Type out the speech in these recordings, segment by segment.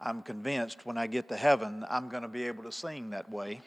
I'm convinced when I get to heaven, I'm going to be able to sing that way.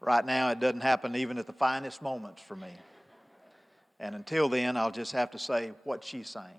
right now, it doesn't happen even at the finest moments for me. And until then, I'll just have to say what she sang.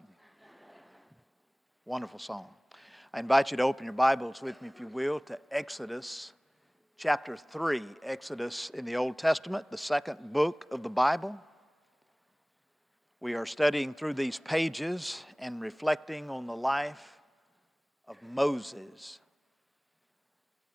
Wonderful song. I invite you to open your Bibles with me, if you will, to Exodus chapter 3. Exodus in the Old Testament, the second book of the Bible. We are studying through these pages and reflecting on the life of Moses.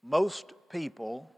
Most people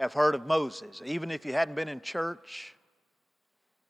have heard of Moses. Even if you hadn't been in church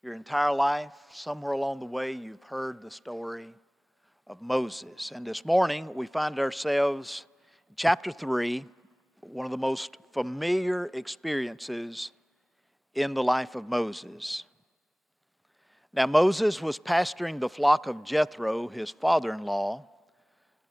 your entire life, somewhere along the way you've heard the story of Moses. And this morning we find ourselves in chapter 3, one of the most familiar experiences in the life of Moses. Now, Moses was pasturing the flock of Jethro, his father in law,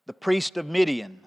the priest of Midian.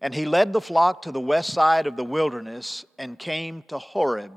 And he led the flock to the west side of the wilderness and came to Horeb,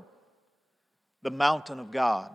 the mountain of God.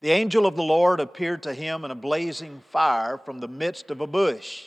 The angel of the Lord appeared to him in a blazing fire from the midst of a bush.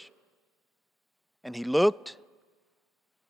And he looked,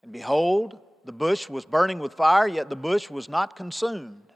and behold, the bush was burning with fire, yet the bush was not consumed.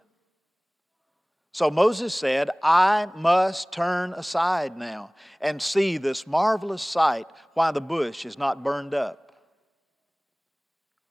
So Moses said, I must turn aside now and see this marvelous sight, why the bush is not burned up.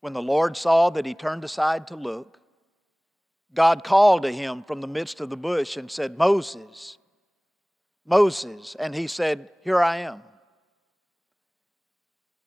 When the Lord saw that he turned aside to look, God called to him from the midst of the bush and said, Moses, Moses. And he said, Here I am.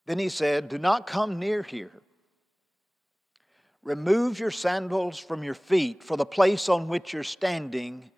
Then he said, Do not come near here. Remove your sandals from your feet, for the place on which you're standing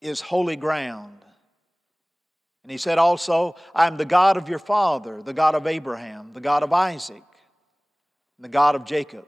is holy ground. And he said also, I am the God of your father, the God of Abraham, the God of Isaac, and the God of Jacob.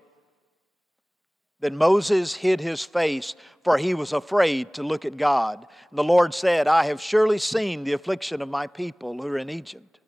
Then Moses hid his face, for he was afraid to look at God. And the Lord said, I have surely seen the affliction of my people who are in Egypt,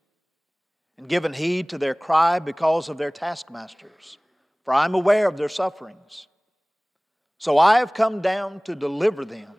and given heed to their cry because of their taskmasters for I'm aware of their sufferings. So I have come down to deliver them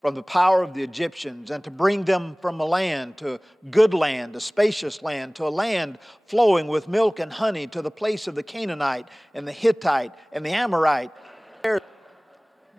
from the power of the Egyptians and to bring them from a land to a good land, a spacious land, to a land flowing with milk and honey, to the place of the Canaanite and the Hittite and the Amorite.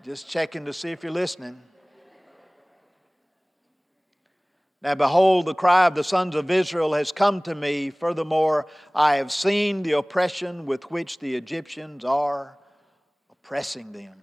Just checking to see if you're listening. Now, behold, the cry of the sons of Israel has come to me. Furthermore, I have seen the oppression with which the Egyptians are oppressing them.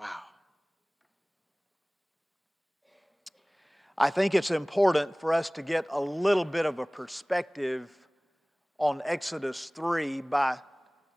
Wow. I think it's important for us to get a little bit of a perspective on Exodus 3 by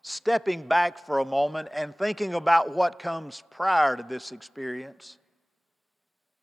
stepping back for a moment and thinking about what comes prior to this experience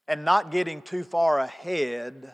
and not getting too far ahead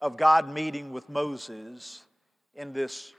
of God meeting with Moses in this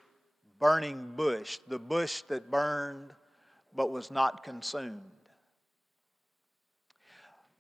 burning bush, the bush that burned but was not consumed.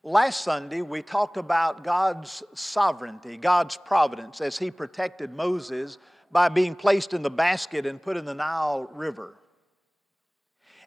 Last Sunday, we talked about God's sovereignty, God's providence, as He protected Moses by being placed in the basket and put in the Nile River.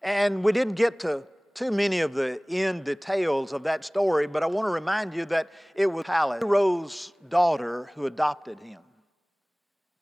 And we didn't get to too many of the end details of that story, but I want to remind you that it was Pharaoh's daughter who adopted him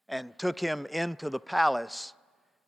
and took him into the palace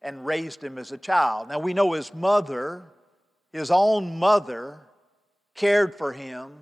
and raised him as a child. Now we know his mother, his own mother, cared for him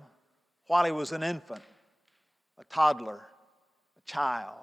while he was an infant, a toddler, a child.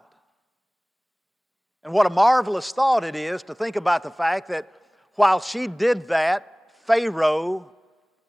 And what a marvelous thought it is to think about the fact that while she did that, Pharaoh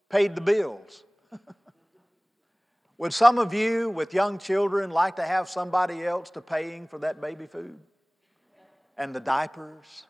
paid the bills. Would some of you with young children like to have somebody else to paying for that baby food? And the diapers?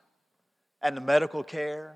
And the medical care?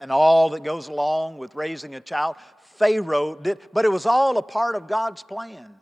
And all that goes along with raising a child? Pharaoh did, but it was all a part of God's plan.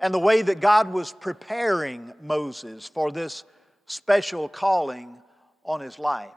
And the way that God was preparing Moses for this special calling on his life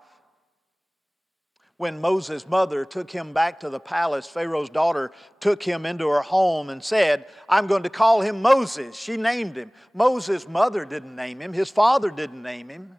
when Moses' mother took him back to the palace, Pharaoh's daughter took him into her home and said, I'm going to call him Moses. She named him. Moses' mother didn't name him, his father didn't name him.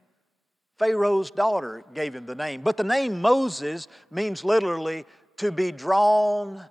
Pharaoh's daughter gave him the name. But the name Moses means literally to be drawn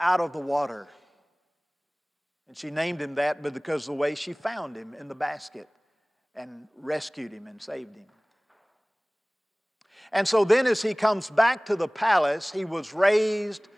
out of the water. And she named him that because of the way she found him in the basket and rescued him and saved him. And so then, as he comes back to the palace, he was raised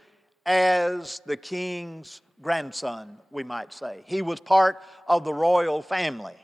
as the king's grandson, we might say. He was part of the royal family.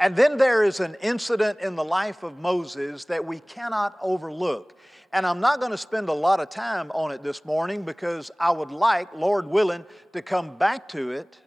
And then there is an incident in the life of Moses that we cannot overlook. And I'm not going to spend a lot of time on it this morning because I would like, Lord willing, to come back to it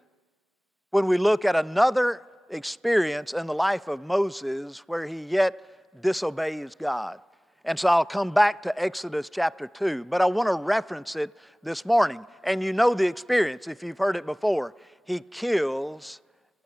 when we look at another experience in the life of Moses where he yet disobeys God. And so I'll come back to Exodus chapter 2, but I want to reference it this morning. And you know the experience if you've heard it before. He kills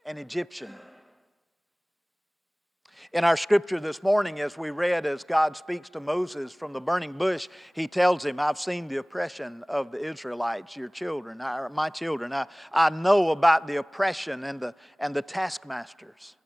an Egyptian. In our scripture this morning, as we read, as God speaks to Moses from the burning bush, he tells him, I've seen the oppression of the Israelites, your children, my children. I, I know about the oppression and the, and the taskmasters.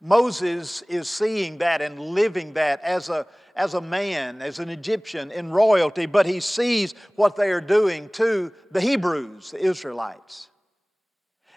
Moses is seeing that and living that as a, as a man, as an Egyptian in royalty, but he sees what they are doing to the Hebrews, the Israelites.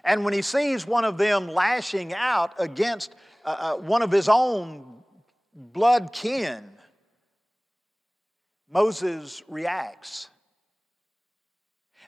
And when he sees one of them lashing out against uh, uh, one of his own blood kin, Moses reacts.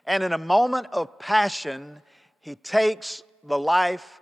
And in a moment of passion, he takes the life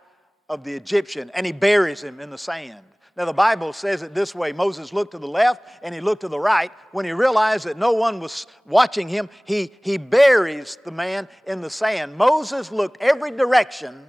of the Egyptian and he buries him in the sand. Now, the Bible says it this way Moses looked to the left and he looked to the right. When he realized that no one was watching him, he, he buries the man in the sand. Moses looked every direction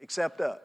except up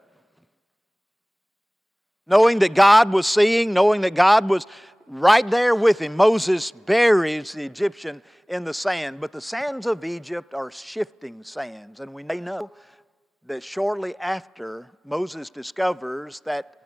knowing that God was seeing, knowing that God was right there with him. Moses buries the Egyptian in the sand, but the sands of Egypt are shifting sands, and we know that shortly after Moses discovers that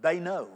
they know.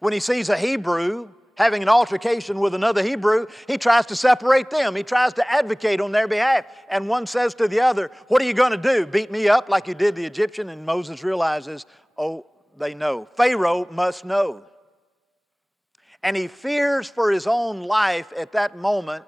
When he sees a Hebrew having an altercation with another Hebrew, he tries to separate them. He tries to advocate on their behalf. And one says to the other, What are you going to do? Beat me up like you did the Egyptian? And Moses realizes, Oh, they know. Pharaoh must know. And he fears for his own life at that moment,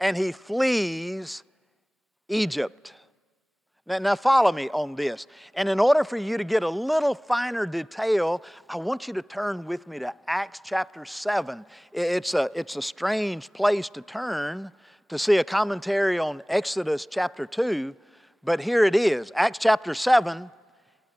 and he flees Egypt. Now, now, follow me on this. And in order for you to get a little finer detail, I want you to turn with me to Acts chapter 7. It's a, it's a strange place to turn to see a commentary on Exodus chapter 2, but here it is. Acts chapter 7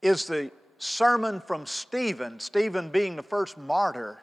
is the sermon from Stephen, Stephen being the first martyr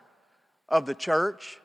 of the church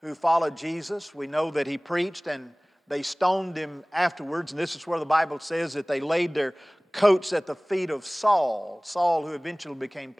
who followed Jesus. We know that he preached and they stoned him afterwards, and this is where the Bible says that they laid their coats at the feet of Saul, Saul who eventually became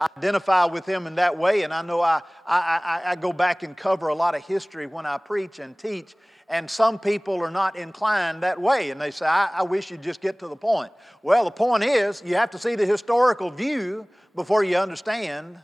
identify with him in that way. And I know I, I, I, go back and cover a lot of history when I preach and teach. And some people are not inclined that way. And they say, I, I wish you'd just get to the point. Well, the point is, you have to see the historical view before you understand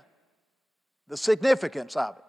the significance of it.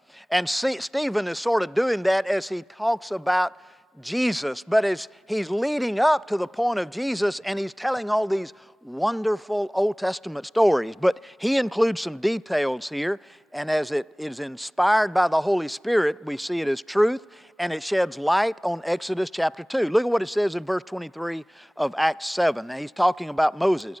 And see, Stephen is sort of doing that as he talks about Jesus, but as he's leading up to the point of Jesus and he's telling all these wonderful Old Testament stories. But he includes some details here, and as it is inspired by the Holy Spirit, we see it as truth and it sheds light on Exodus chapter 2. Look at what it says in verse 23 of Acts 7. Now he's talking about Moses.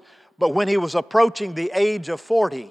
But when he was approaching the age of 40,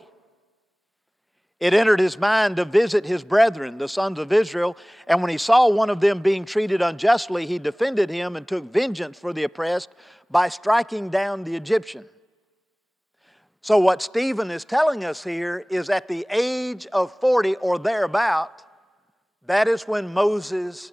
it entered his mind to visit his brethren, the sons of Israel, and when he saw one of them being treated unjustly, he defended him and took vengeance for the oppressed by striking down the Egyptian. So, what Stephen is telling us here is at the age of 40 or thereabout, that is when Moses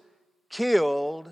killed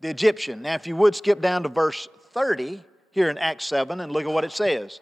the Egyptian. Now, if you would skip down to verse 30 here in Acts 7 and look at what it says.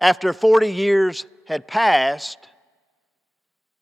After 40 years had passed,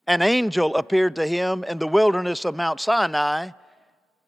an angel appeared to him in the wilderness of Mount Sinai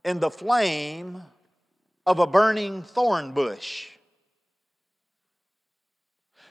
in the flame of a burning thorn bush.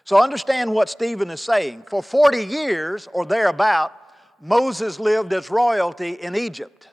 So understand what Stephen is saying. For 40 years or thereabout, Moses lived as royalty in Egypt.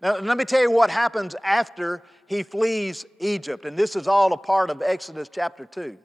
Now, let me tell you what happens after he flees Egypt, and this is all a part of Exodus chapter 2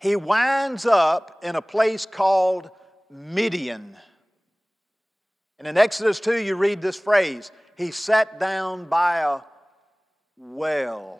he winds up in a place called Midian. And in Exodus 2, you read this phrase he sat down by a well.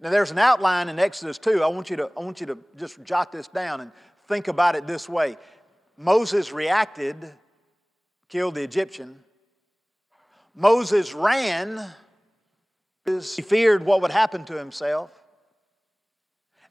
Now, there's an outline in Exodus 2. I want you to, I want you to just jot this down and think about it this way Moses reacted, killed the Egyptian. Moses ran, he feared what would happen to himself.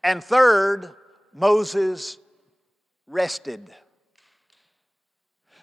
And third, Moses rested.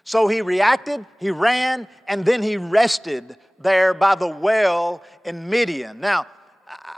So he reacted, he ran, and then he rested there by the well in Midian. Now,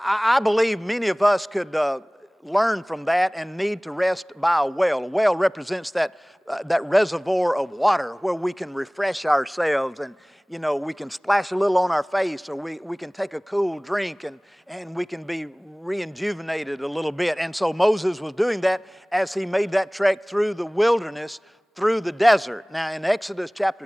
I believe many of us could uh, learn from that and need to rest by a well. A well represents that, uh, that reservoir of water where we can refresh ourselves and, you know, we can splash a little on our face or we, we can take a cool drink and, and we can be reinjuvenated a little bit. And so Moses was doing that as he made that trek through the wilderness through the desert. Now, in Exodus chapter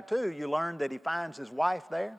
2, you learn that he finds his wife there.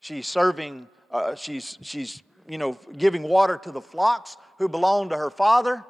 She's serving, uh, she's, she's, you know, giving water to the flocks who belong to her father.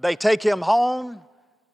They take him home.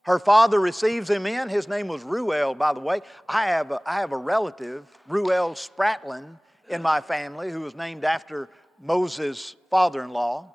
Her father receives him in. His name was Ruel, by the way. I have a, I have a relative, Ruel Spratlin, in my family who was named after Moses' father in law.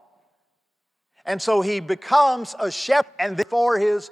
And so he becomes a shepherd, and for his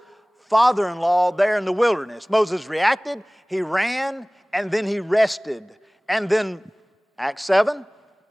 father in law there in the wilderness. Moses reacted, he ran, and then he rested. And then, Acts 7,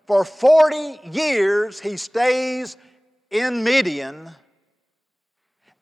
for 40 years he stays in Midian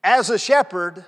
as a shepherd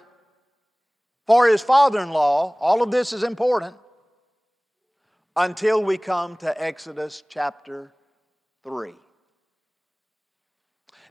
for his father in law. All of this is important until we come to Exodus chapter 3.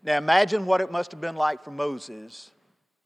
Now imagine what it must have been like for Moses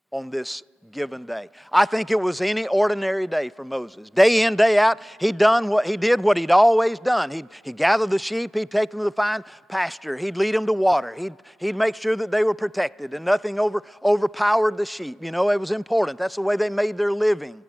on this given day. I think it was any ordinary day for Moses. Day in, day out, he done what he did what he'd always done. He'd, he'd gather the sheep, he'd take them to the fine pasture, he'd lead them to water, he'd, he'd make sure that they were protected and nothing over, overpowered the sheep. You know, it was important. That's the way they made their living.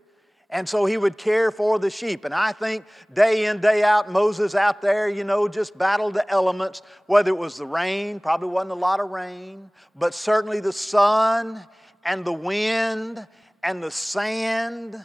And so he would care for the sheep. And I think day in, day out, Moses out there, you know, just battled the elements, whether it was the rain, probably wasn't a lot of rain, but certainly the sun and the wind and the sand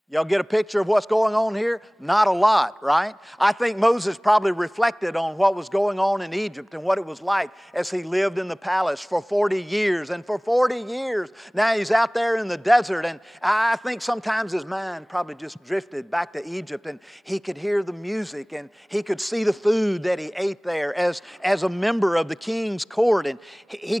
Y'all get a picture of what's going on here? Not a lot, right? I think Moses probably reflected on what was going on in Egypt and what it was like as he lived in the palace for 40 years. And for 40 years, now he's out there in the desert. And I think sometimes his mind probably just drifted back to Egypt and he could hear the music and he could see the food that he ate there as, as a member of the king's court. And he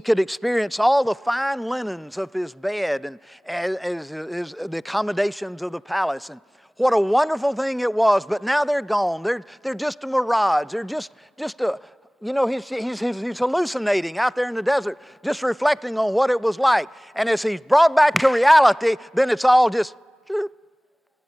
could experience all the fine linens of his bed and as, as the accommodations of the palace palace. And what a wonderful thing it was, but now they're gone. They're, they're just a mirage. They're just, just a, you know, he's, he's, he's, hallucinating out there in the desert, just reflecting on what it was like. And as he's brought back to reality, then it's all just chirp,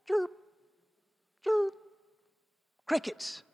chirp, chirp, crickets.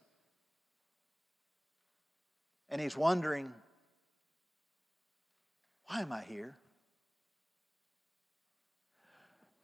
And he's wondering, why am I here?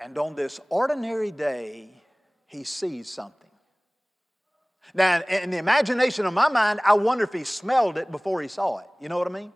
And on this ordinary day, he sees something. Now, in the imagination of my mind, I wonder if he smelled it before he saw it. You know what I mean?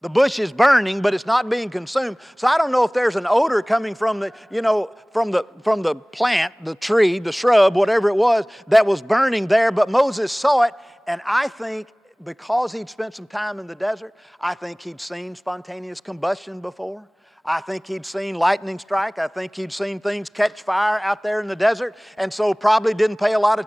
The bush is burning, but it's not being consumed. So I don't know if there's an odor coming from the, you know, from the from the plant, the tree, the shrub, whatever it was that was burning there. But Moses saw it, and I think because he'd spent some time in the desert, I think he'd seen spontaneous combustion before. I think he'd seen lightning strike. I think he'd seen things catch fire out there in the desert, and so probably didn't pay a lot of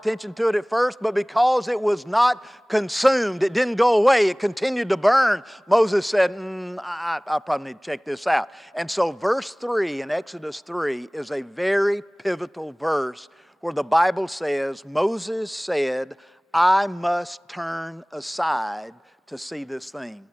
attention to it at first, but because it was not consumed, it didn't go away, it continued to burn, Moses said, mm, I, I probably need to check this out. And so, verse 3 in Exodus 3 is a very pivotal verse where the Bible says, Moses said, I must turn aside to see this thing.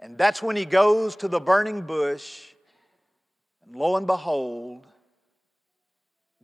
And that's when he goes to the burning bush and lo and behold,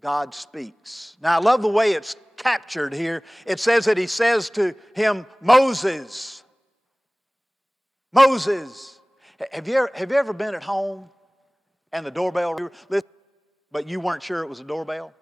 God speaks. Now, I love the way it's captured here. It says that he says to him, Moses, Moses. Have you ever, have you ever been at home and the doorbell, but you weren't sure it was a doorbell?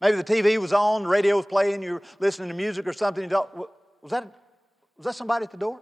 Maybe the TV was on, the radio was playing, you were listening to music or something. You thought, was that, was that somebody at the door?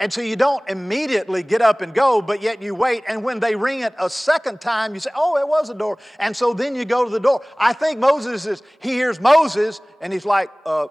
And so you don't immediately get up and go, but yet you wait. And when they ring it a second time, you say, Oh, it was a door. And so then you go to the door. I think Moses is, he hears Moses and he's like, uh,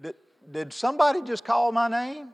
did, did somebody just call my name?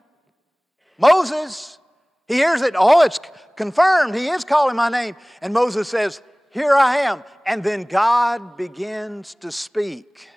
Moses. He hears it. Oh, it's confirmed. He is calling my name. And Moses says, Here I am. And then God begins to speak.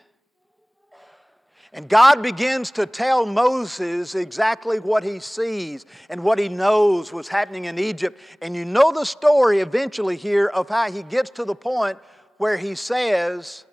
And God begins to tell Moses exactly what he sees and what he knows was happening in Egypt. And you know the story eventually here of how he gets to the point where he says,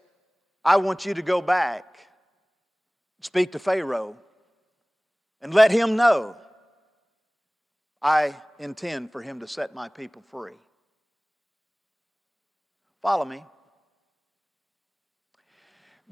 I want you to go back, speak to Pharaoh, and let him know I intend for him to set my people free. Follow me.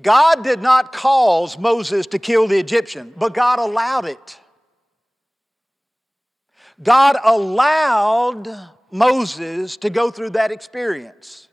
God did not cause Moses to kill the Egyptian, but God allowed it. God allowed Moses to go through that experience.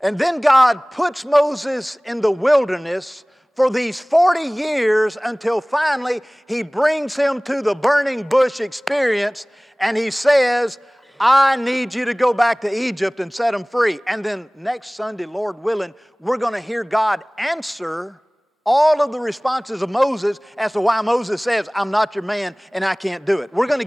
And then God puts Moses in the wilderness for these 40 years until finally he brings him to the burning bush experience and he says, I need you to go back to Egypt and set them free. And then next Sunday, Lord willing, we're going to hear God answer all of the responses of Moses as to why Moses says, I'm not your man and I can't do it. We're going to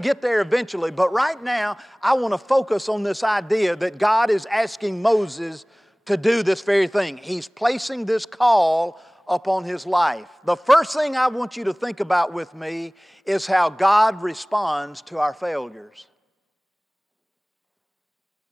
get there eventually, but right now, I want to focus on this idea that God is asking Moses to do this very thing. He's placing this call upon his life. The first thing I want you to think about with me is how God responds to our failures.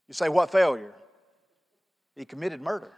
You say, what failure? He committed murder.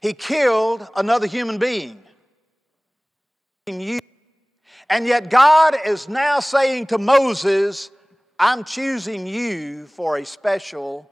He killed another human being. And yet, God is now saying to Moses, I'm choosing you for a special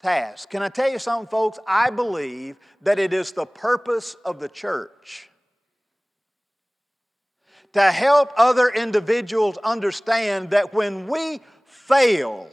task. Can I tell you something, folks? I believe that it is the purpose of the church to help other individuals understand that when we fail,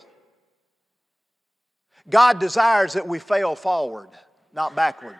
God desires that we fail forward, not backward.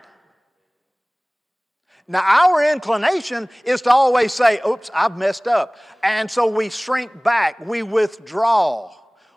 Now, our inclination is to always say, Oops, I've messed up. And so we shrink back, we withdraw,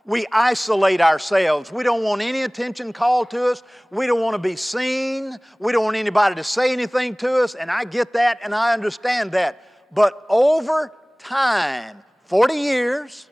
we isolate ourselves. We don't want any attention called to us, we don't want to be seen, we don't want anybody to say anything to us. And I get that and I understand that. But over time, 40 years,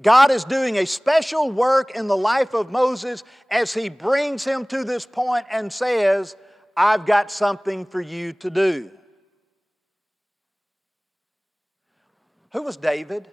God is doing a special work in the life of Moses as he brings him to this point and says, I've got something for you to do. Who was David?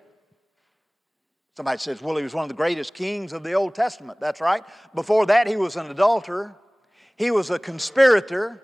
Somebody says, well, he was one of the greatest kings of the Old Testament. That's right. Before that, he was an adulterer, he was a conspirator,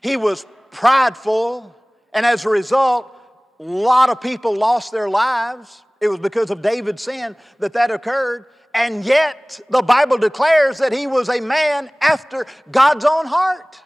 he was prideful, and as a result, a lot of people lost their lives. It was because of David's sin that that occurred. And yet, the Bible declares that he was a man after God's own heart.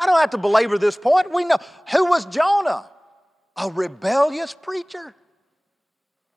I don't have to belabor this point. We know who was Jonah? A rebellious preacher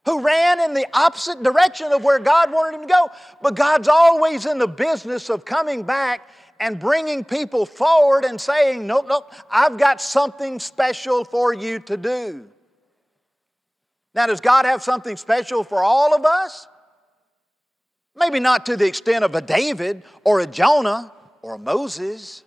who ran in the opposite direction of where God wanted him to go. But God's always in the business of coming back and bringing people forward and saying, Nope, nope, I've got something special for you to do. Now, does God have something special for all of us? Maybe not to the extent of a David or a Jonah or a Moses.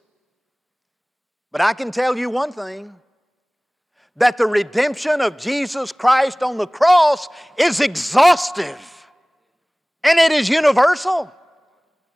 But I can tell you one thing that the redemption of Jesus Christ on the cross is exhaustive and it is universal.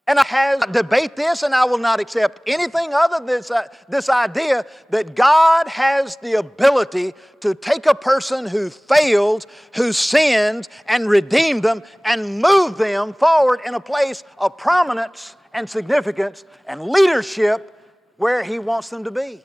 And I have debate this, and I will not accept anything other than this, uh, this idea that God has the ability to take a person who fails, who sins, and redeem them and move them forward in a place of prominence and significance and leadership where He wants them to be.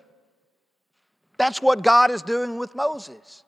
That's what God is doing with Moses.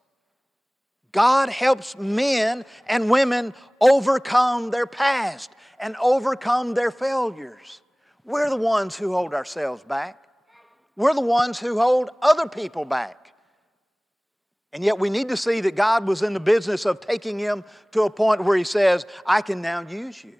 God helps men and women overcome their past and overcome their failures. We're the ones who hold ourselves back. We're the ones who hold other people back. And yet we need to see that God was in the business of taking him to a point where he says, I can now use you.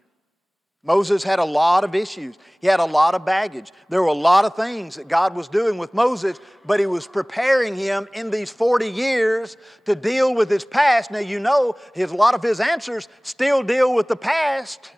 Moses had a lot of issues. He had a lot of baggage. There were a lot of things that God was doing with Moses, but He was preparing him in these 40 years to deal with his past. Now, you know, his, a lot of his answers still deal with the past,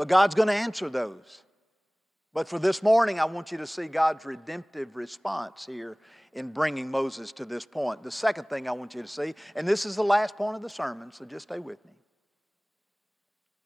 but God's going to answer those. But for this morning, I want you to see God's redemptive response here in bringing Moses to this point. The second thing I want you to see, and this is the last point of the sermon, so just stay with me.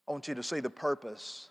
I want you to see the purpose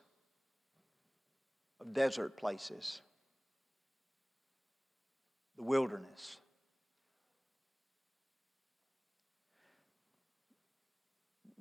of desert places, the wilderness.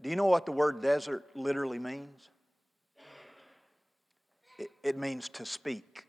Do you know what the word desert literally means? It, means to speak.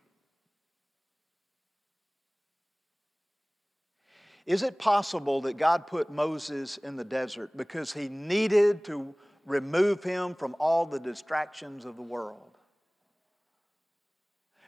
Is it possible that God put Moses in the desert because he needed to remove him from all the distractions of the world.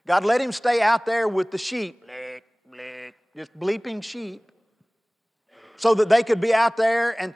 God let him stay out there with the sheep, bleep, bleep, just bleeping sheep, so that they could be out there and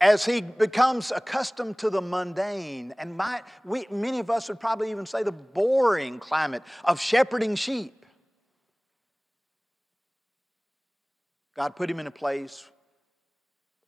as he becomes accustomed to the mundane and my, we, many of us would probably even say the boring climate of shepherding sheep god put him in a place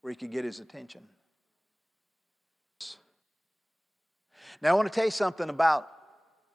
where he could get his attention Now, I want to tell you something about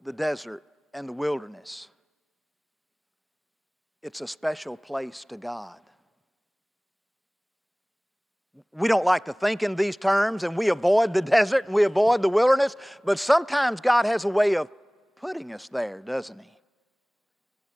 the desert and the wilderness. It's a special place to God. We don't like to think in these terms and we avoid the desert and we avoid the wilderness, but sometimes God has a way of putting us there, doesn't He?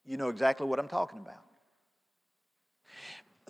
You know exactly what I'm talking about.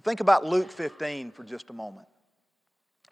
Think about Luke 15 for just a moment.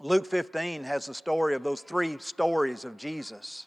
Luke 15 has the story of those three stories of Jesus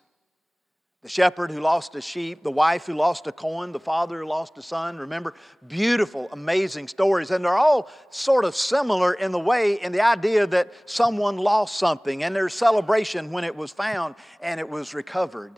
the shepherd who lost a sheep, the wife who lost a coin, the father who lost a son. Remember, beautiful, amazing stories. And they're all sort of similar in the way, in the idea that someone lost something and there's celebration when it was found and it was recovered.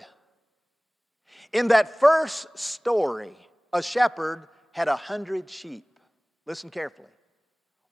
In that first story, a shepherd had a hundred sheep. Listen carefully.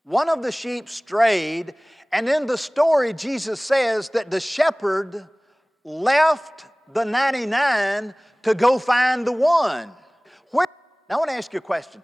One of the sheep strayed, and in the story, Jesus says that the shepherd left the 99 to go find the one. Where, now, I want to ask you a question.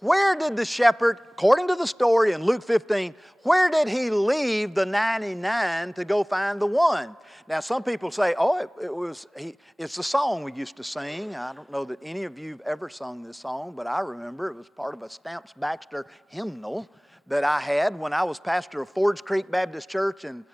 Where did the shepherd, according to the story in Luke 15, where did he leave the 99 to go find the one? Now, some people say, oh, it, it was, he, it's the song we used to sing. I don't know that any of you have ever sung this song, but I remember it was part of a Stamps Baxter hymnal that I had when I was pastor of Forge Creek Baptist Church in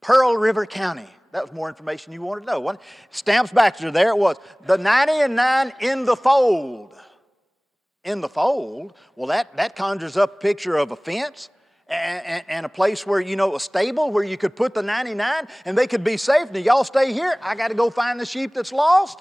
Pearl River County. That was more information you wanted to know. One Stamps Baxter, there it was. The 90 and 9 in the fold. In the fold? Well, that, that conjures up a picture of a fence and, and, a place where, you know, a stable where you could put the 99 and they could be safe. Now, y'all stay here. I got to go find the sheep that's lost.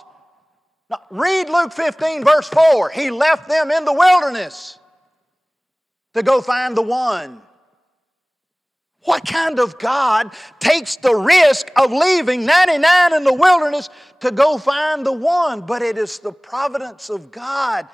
Now, read Luke 15, verse 4. He left them in the wilderness to go find the one. What kind of God takes the risk of leaving 99 in the wilderness to go find the one? But it is the providence of God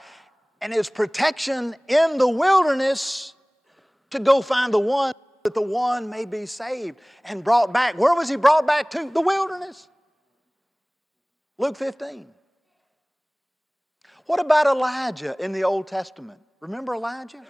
and His protection in the wilderness to go find the one that the one may be saved and brought back. Where was He brought back to? The wilderness. Luke 15. What about Elijah in the Old Testament? Remember Elijah?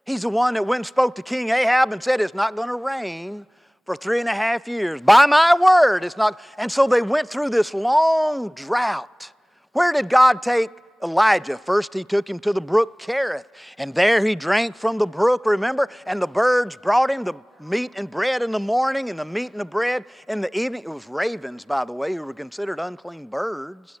He's the one that went and spoke to King Ahab and said, It's not going to rain for three and a half years. By my word, it's not. And so they went through this long drought. Where did God take Elijah? First, he took him to the brook Kerith, and there he drank from the brook, remember? And the birds brought him the meat and bread in the morning, and the meat and the bread in the evening. It was ravens, by the way, who were considered unclean birds,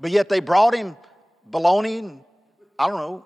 but yet they brought him bologna and I don't know,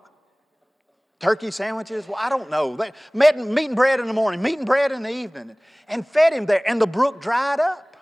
turkey sandwiches. Well, I don't know. They, meat, meat and bread in the morning, meat and bread in the evening, and fed him there. And the brook dried up.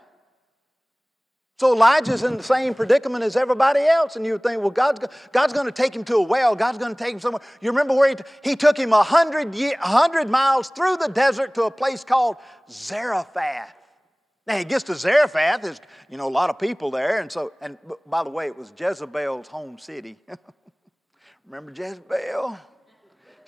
So Elijah's in the same predicament as everybody else, and you would think, well, God's, God's going to take him to a well. God's going to take him somewhere. You remember where he, he took him a 100 miles through the desert to a place called Zarephath. Now he gets to Zarephath. There's you know a lot of people there, and so and by the way, it was Jezebel's home city. remember Jezebel?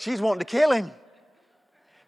She's wanting to kill him.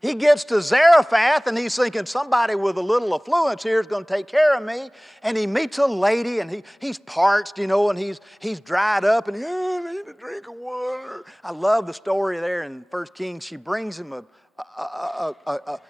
He gets to Zarephath and he's thinking somebody with a little affluence here is going to take care of me. And he meets a lady and he, he's parched, you know, and he's, he's dried up and he oh, I need a drink of water. I love the story there in First Kings. She brings him a, a, a,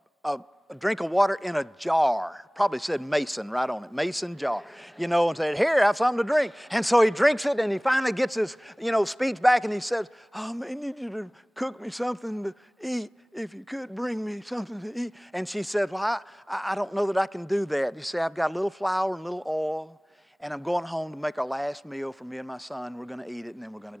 a, a drink of water in a jar. Probably said mason right on it, mason jar. You know, and said, Here, have something to drink. And so he drinks it and he finally gets his, you know, speech back and he says, Oh, I may need you to cook me something to eat if you could bring me something to eat. And she said, Well, I, I don't know that I can do that. You see, I've got a little flour and a little oil, and I'm going home to make our last meal for me and my son. We're going to eat it, and then we're going to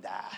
die.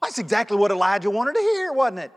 That's exactly what Elijah wanted to hear, wasn't it?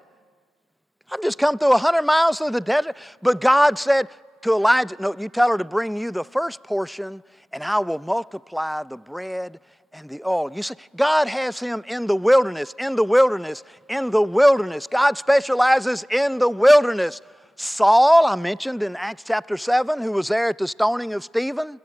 I've just come through 100 miles through the desert. But God said to Elijah, No, you tell her to bring you the first portion, and I will multiply the bread and the oil. You see, God has him in the wilderness, in the wilderness, in the wilderness. God specializes in the wilderness. Saul, I mentioned in Acts chapter 7, who was there at the stoning of Stephen.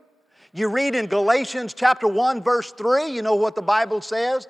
You read in Galatians chapter 1, verse 3, you know what the Bible says?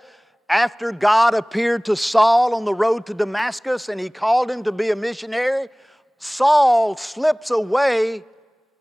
After God appeared to Saul on the road to Damascus and he called him to be a missionary, Saul slips away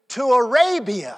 to Arabia.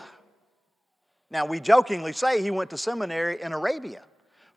Now, we jokingly say he went to seminary in Arabia.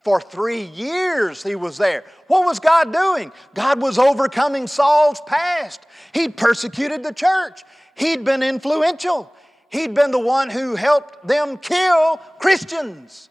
For three years he was there. What was God doing? God was overcoming Saul's past. He'd persecuted the church, he'd been influential, he'd been the one who helped them kill Christians.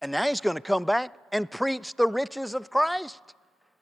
And now he's going to come back and preach the riches of Christ.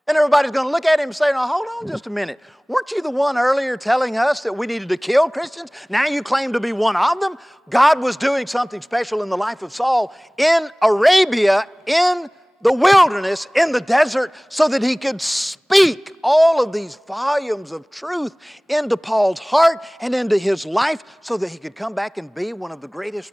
And everybody's going to look at him and say, hold on just a minute. Weren't you the one earlier telling us that we needed to kill Christians? Now you claim to be one of them? God was doing something special in the life of Saul in Arabia, in the wilderness, in the desert, so that he could speak all of these volumes of truth into Paul's heart and into his life so that he could come back and be one of the greatest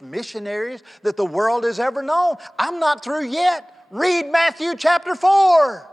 missionaries that the world has ever known. I'm not through yet. Read Matthew chapter 4.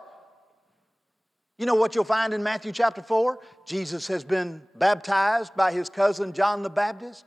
You know what you'll find in Matthew chapter 4? Jesus has been baptized by his cousin John the Baptist.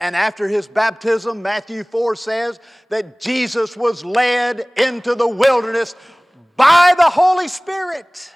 And after his baptism, Matthew 4 says that Jesus was led into the wilderness by the Holy Spirit.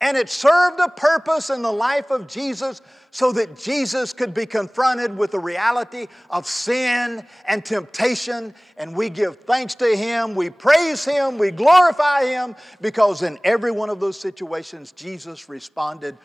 And it served a purpose in the life of Jesus so that Jesus could be confronted with the reality of sin and temptation. And we give thanks to Him, we praise Him, we glorify Him, because in every one of those situations, Jesus responded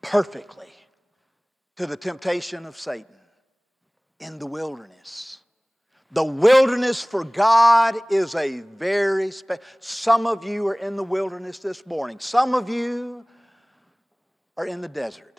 perfectly to the temptation of Satan in the wilderness. The wilderness for God is a very special. Some of you are in the wilderness this morning. Some of you are in the desert.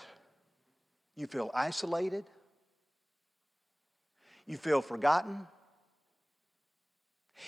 You feel isolated. You feel forgotten.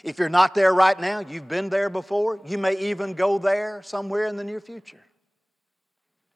If you're not there right now, you've been there before. You may even go there somewhere in the near future.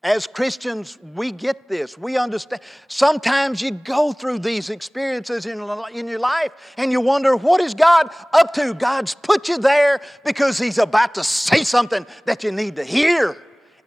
As Christians, we get this. We understand. Sometimes you go through these experiences in, in your life and you wonder, what is God up to? God's put you there because He's about to say something that you need to hear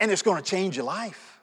and it's going to change your life.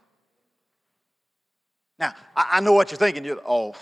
Now, I, I know what you're thinking. You're, oh,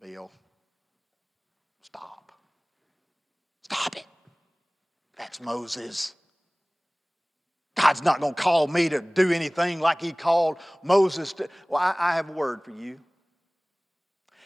Bill, stop. Stop it. That's Moses. God's not going to call me to do anything like He called Moses to. Well, I, I have a word for you.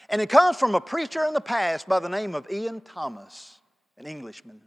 And it comes from a preacher in the past by the name of Ian Thomas, an Englishman.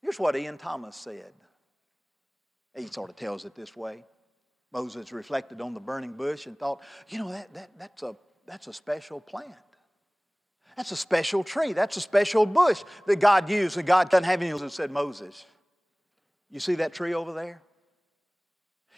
Here's what Ian Thomas said. He sort of tells it this way. Moses reflected on the burning bush and thought, you know, that, that, that's, a, that's a special plant. That's a special tree. That's a special bush that God used. And God doesn't have any. And said, Moses, you see that tree over there?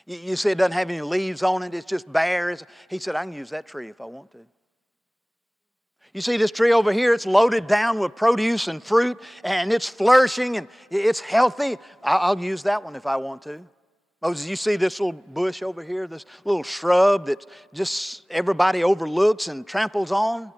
You, you see it doesn't have any leaves on it, it's just bare. It's, he said, I can use that tree if I want to. You see this tree over here, it's loaded down with produce and fruit, and it's flourishing and it's healthy. I'll use that one if I want to. Moses, you see this little bush over here, this little shrub that just everybody overlooks and tramples on?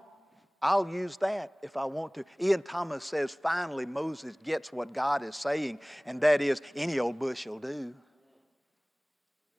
I'll use that if I want to. Ian Thomas says finally Moses gets what God is saying, and that is any old bush will do.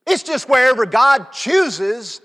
It's just wherever God chooses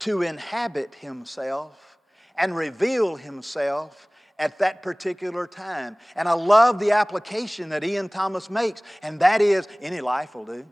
to inhabit himself and reveal himself at that particular time. And I love the application that Ian Thomas makes, and that is any life will do.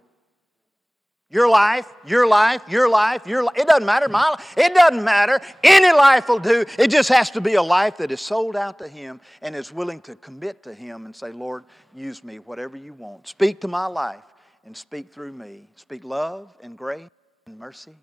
Your life, your life, your life, your life. It doesn't matter, my life. It doesn't matter. Any life will do. It just has to be a life that is sold out to Him and is willing to commit to Him and say, Lord, use me, whatever you want. Speak to my life and speak through me. Speak love and grace and mercy.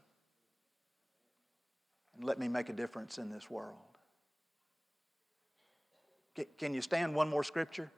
And let me make a difference in this world. Can you stand one more scripture?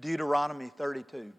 Deuteronomy 32.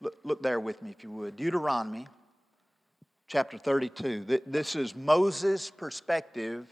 Look, look there with me if you would. Deuteronomy chapter 32. This is Moses' perspective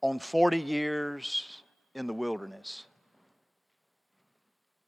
on 40 years in the wilderness.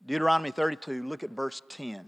Deuteronomy 32, look at verse 10.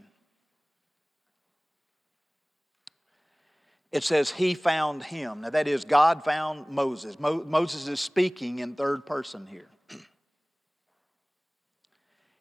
It says, He found him. Now, that is, God found Moses. Mo- Moses is speaking in third person here.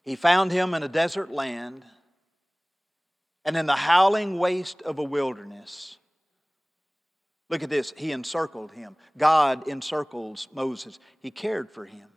he found him in a desert land and in the howling waste of a wilderness. Look at this. He encircled him. God encircles Moses. He cared for him.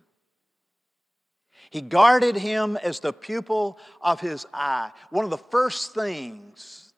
He guarded him as the pupil of his eye. One of the first things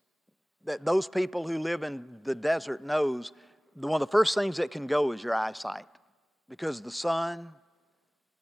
that those people who live in the desert knows, one of the first things that can go is your eyesight. Because of the sun,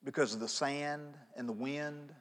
because of the sand and the wind.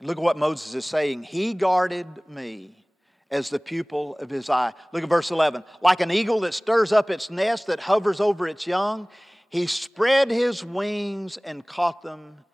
And look at what Moses is saying. He guarded me as the pupil of his eye. Look at verse 11. Like an eagle that stirs up its nest that hovers over its young, he spread his wings and caught them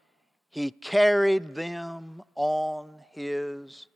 he carried them on his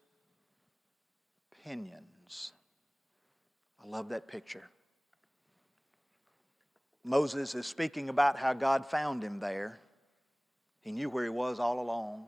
pinions. I love that picture. Moses is speaking about how God found him there. He knew where he was all along.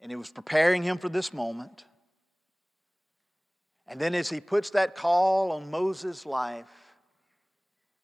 And he was preparing him for this moment. And then, as he puts that call on Moses' life,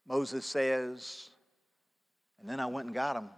Moses says, And then I went and got him.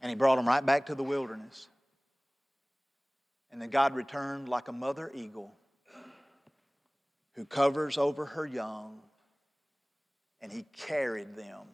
And he brought him right back to the wilderness. And then God returned like a mother eagle who covers over her young, and he carried them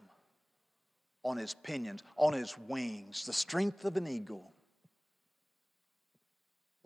on his pinions, on his wings, the strength of an eagle,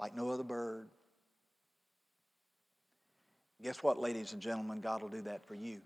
like no other bird. Guess what, ladies and gentlemen? God will do that for you.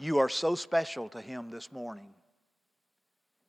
You are so special to Him this morning.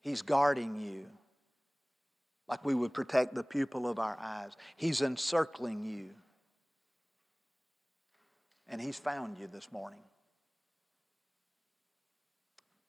He's guarding you like we would protect the pupil of our eyes. He's encircling you. And He's found you this morning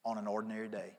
on an ordinary day.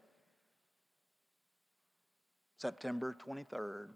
September 23rd,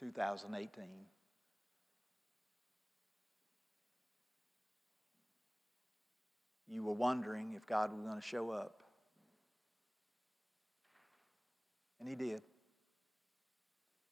2018. You were wondering if God was going to show up. And he did.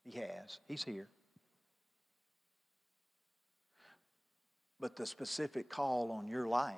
He has. He's here. But the specific call on your life,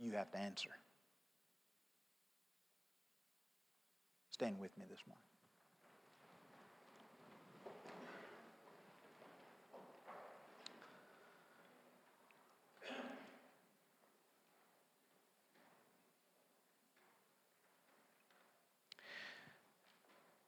you have to answer. Stand with me this morning.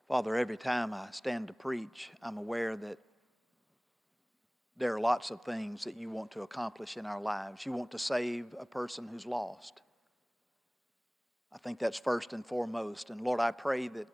Father, every time I stand to preach, I'm aware that there are lots of things that you want to accomplish in our lives. You want to save a person who's lost. I think that's first and foremost. And Lord, I pray that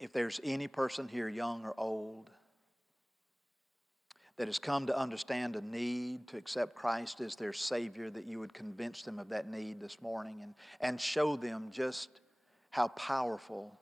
if there's any person here, young or old, that has come to understand a need to accept Christ as their Savior, that you would convince them of that need this morning and, and show them just how powerful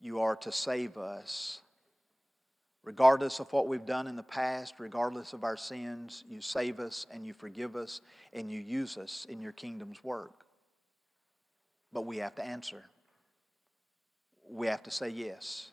you are to save us. Regardless of what we've done in the past, regardless of our sins, you save us and you forgive us and you use us in your kingdom's work. But we have to answer. We have to say yes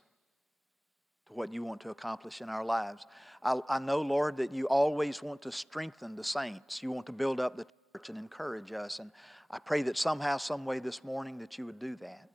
to what you want to accomplish in our lives. I, I know, Lord, that you always want to strengthen the saints. You want to build up the church and encourage us. And I pray that somehow, some way this morning that you would do that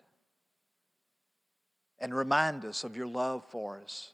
and remind us of your love for us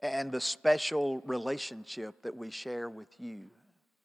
and the special relationship that we share with you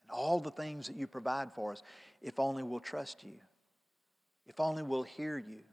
and all the things that you provide for us, if only we'll trust you, if only we'll hear you,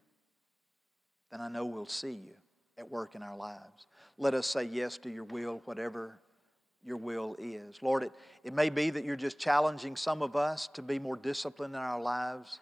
then I know we'll see you at work in our lives. Let us say yes to your will, whatever your will is. Lord, it, it may be that you're just challenging some of us to be more disciplined in our lives,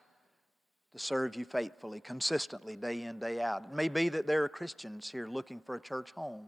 to serve you faithfully, consistently, day in, day out. It may be that there are Christians here looking for a church home.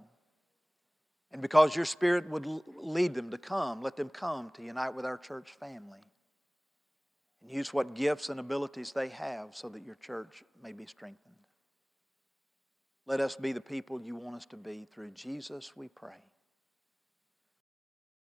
And because your Spirit would lead them to come, let them come to unite with our church family. And use what gifts and abilities they have so that your church may be strengthened. Let us be the people you want us to be. Through Jesus we pray.